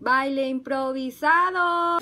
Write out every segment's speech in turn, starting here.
Baile improvisado.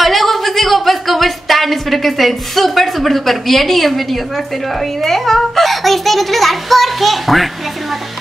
Hola guapos y guapas, ¿cómo están? Espero que estén súper, súper, súper bien y bienvenidos a este nuevo video. Hoy estoy en otro lugar porque... Hoy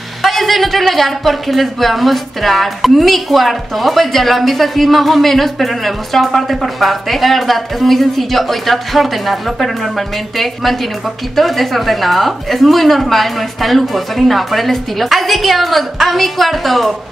estoy en otro lugar porque les voy a mostrar mi cuarto. Pues ya lo han visto así más o menos, pero lo he mostrado parte por parte. La verdad es muy sencillo, hoy trato de ordenarlo, pero normalmente mantiene un poquito desordenado. Es muy normal, no es tan lujoso ni nada por el estilo. Así que vamos a mi cuarto.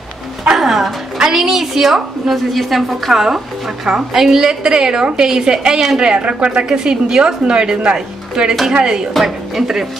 Ah, al inicio, no sé si está enfocado acá, hay un letrero que dice Hey Andrea, recuerda que sin Dios no eres nadie, tú eres hija de Dios. Bueno, entremos.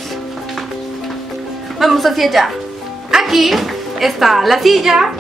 Vamos hacia allá Aquí está la silla.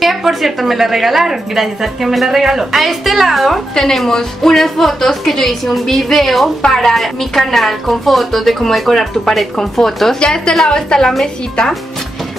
Que por cierto me la regalaron, gracias al que me la regaló. A este lado tenemos unas fotos que yo hice un video para mi canal con fotos de cómo decorar tu pared con fotos. Ya a este lado está la mesita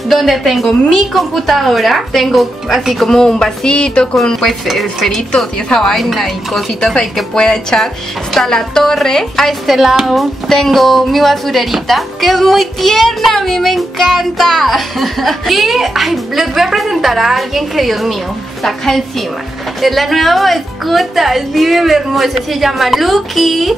donde tengo mi computadora, tengo así como un vasito con pues esferitos y esa vaina y cositas ahí que pueda echar. Está la torre, a este lado tengo mi basurerita que es muy tierna, a mí me encanta. y les voy a presentar a alguien que Dios mío, está acá encima. Es la nueva mascota, es mi bebé hermosa, se llama Lucky.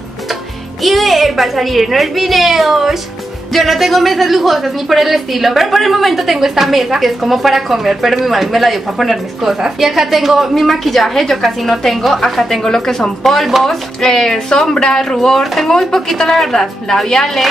Y él va a salir en los videos yo no tengo mesas lujosas ni por el estilo, pero por el momento tengo esta mesa que es como para comer, pero mi mami me la dio para poner mis cosas. Y acá tengo mi maquillaje, yo casi no tengo. Acá tengo lo que son polvos, eh, sombra, rubor. Tengo muy poquito la verdad. Labiales,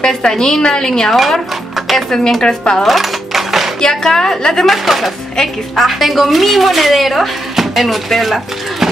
pestañina, alineador. Este es mi encrespador. Y acá las demás cosas, X. Ah, tengo mi monedero en Nutella.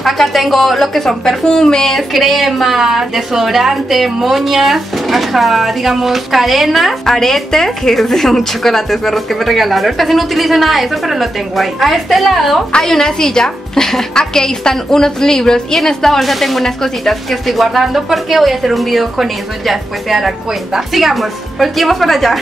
Acá tengo lo que son perfumes, cremas, desodorante, moñas. Acá, digamos, cadenas, aretes, que es de un chocolate perros que me regalaron. Casi no utilizo nada de eso, pero lo tengo ahí. A este lado hay una silla. Aquí están unos libros y en esta bolsa tengo unas cositas que estoy guardando porque voy a hacer un video con eso, ya después se darán cuenta. Sigamos, volvemos para allá.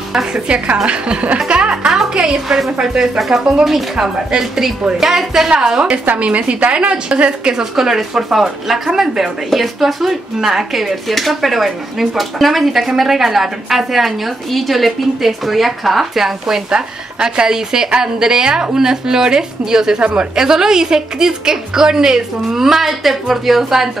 Hacia acá. Acá, ah, ok, espera, me faltó esto. Acá pongo mi cámara, el trípode. Y a este lado está mi mesita de noche. Entonces, que esos colores, por favor. La cama es verde y esto azul, nada que ver, ¿cierto? Pero bueno, no importa. Una mesita que me regalaron hace años y yo le pinté esto de acá. ¿Se dan cuenta? Acá dice Andrea, unas flores, Dios es amor. Eso lo dice es que con esmalte, por Dios santo.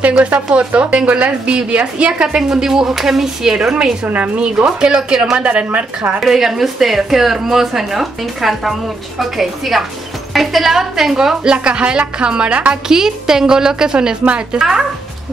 Tengo esta foto, tengo las Biblias y acá tengo un dibujo que me hicieron, me hizo un amigo que lo quiero mandar a enmarcar pero díganme ustedes, quedó hermoso, ¿no? Me encanta mucho. Ok, sigamos. A este lado tengo la caja de la cámara. Aquí tengo lo que son esmaltes. Ah,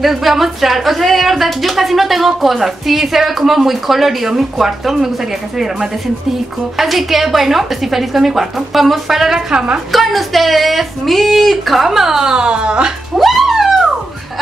les voy a mostrar, o sea, de verdad, yo casi no tengo cosas Sí se ve como muy colorido mi cuarto Me gustaría que se viera más decentico Así que, bueno, estoy feliz con mi cuarto Vamos para la cama Con ustedes, mi cama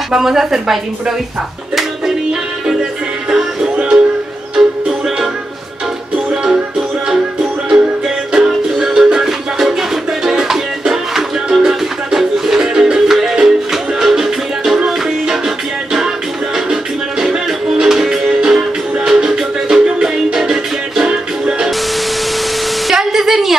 Vamos a hacer baile improvisado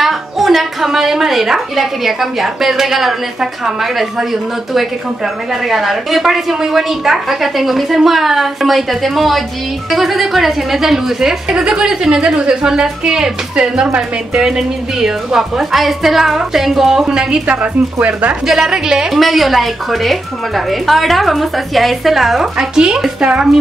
呀 de madera y la quería cambiar. Me regalaron esta cama, gracias a Dios no tuve que comprarme, la regalaron. Y me pareció muy bonita. Acá tengo mis almohadas, almohaditas de emoji. Tengo estas decoraciones de luces. Estas decoraciones de luces son las que ustedes normalmente ven en mis videos guapos. A este lado tengo una guitarra sin cuerda. Yo la arreglé medio la decoré, como la ven. Ahora vamos hacia este lado. Aquí está mi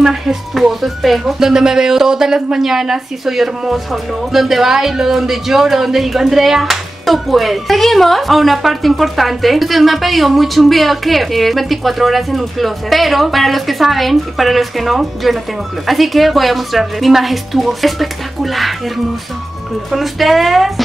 majestuoso espejo, donde me veo todas las mañanas si soy hermosa o no. Donde bailo, donde lloro, donde digo, Andrea, tú puedes. Seguimos a una parte importante. Ustedes me han pedido mucho un video que es 24 horas en un closet. Pero para los que saben y para los que no, yo no tengo closet. Así que voy a mostrarles mi majestuoso, espectacular, hermoso closet. Con ustedes,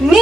mi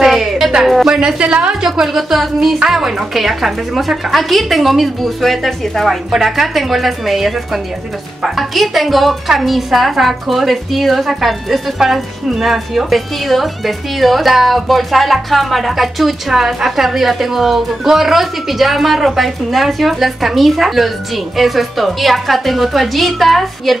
sé ¿Qué tal? Bueno, este lado yo cuelgo todas mis... Ah, bueno, ok, acá, empecemos acá. Aquí tengo mis bus suéteres y esa vaina. Por acá tengo las medias escondidas y los zapatos. Aquí tengo camisas, sacos, vestidos. Acá, esto es para el gimnasio. Vestidos, vestidos. La bolsa de la cámara, cachuchas. Acá arriba tengo gorros y pijamas Ropa de gimnasio, las camisas Los jeans, eso es todo. Y acá tengo toallitas y el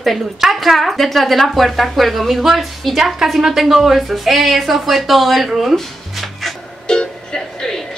peluche. Acá, detrás de la puerta, cuelgo mis bolsos. Y ya, casi no tengo bolsos Eso fue todo el room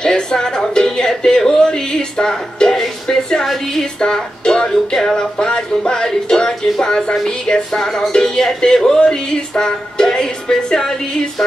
Essa novinha é terrorista. especialista. Olha o que ela faz no baile funk com as amigas. Essa novinha é terrorista, é especialista.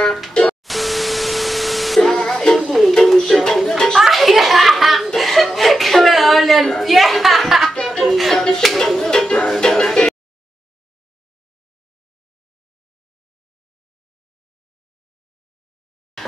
¡Ay! que me doble el pie.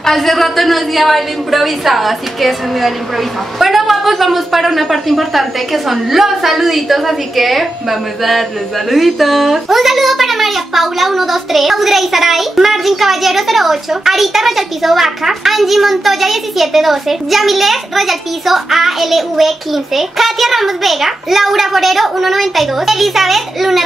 Hace rato no hacía baile improvisado, así que ese es mi baile improvisado. Bueno, guapos, vamos para una parte importante que son los saluditos, así que vamos a dar los saluditos. Un saludo para María Paula 123, Audrey Saray, Margin Caballero 08, Arita Royal Piso Vaca, Angie Montoya 1712, Yamiles Royal Piso ALV 15, Katia Ramos Vega, Laura Forero 192, Elizabeth Luna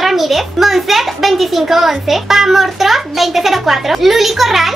Ramírez, Monset 2511, Pamortros 2004, Luli Corral,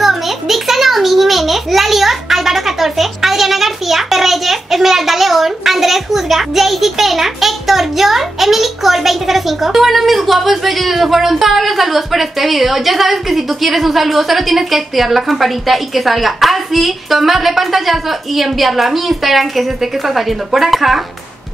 Gómez, Dixa Naomi Jiménez, Laliot Álvaro 14, Adriana García, Reyes, Esmeralda León, Andrés Juzga, Jaycee Pena, Héctor John, Emily Cole 2005, Y Bueno mis guapos bellos, esos fueron todos los saludos por este video. Ya sabes que si tú quieres un saludo solo tienes que activar la campanita y que salga así Tomarle pantallazo y enviarlo a mi Instagram que es este que está saliendo por acá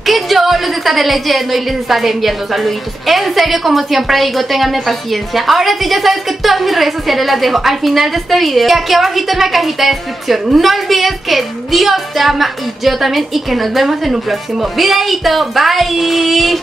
que yo los estaré leyendo y les estaré enviando saluditos. En serio, como siempre digo, ténganme paciencia. Ahora sí, ya sabes que todas mis redes sociales las dejo al final de este video. Y aquí abajito en la cajita de descripción. No olvides que Dios te ama y yo también. Y que nos vemos en un próximo videito. Bye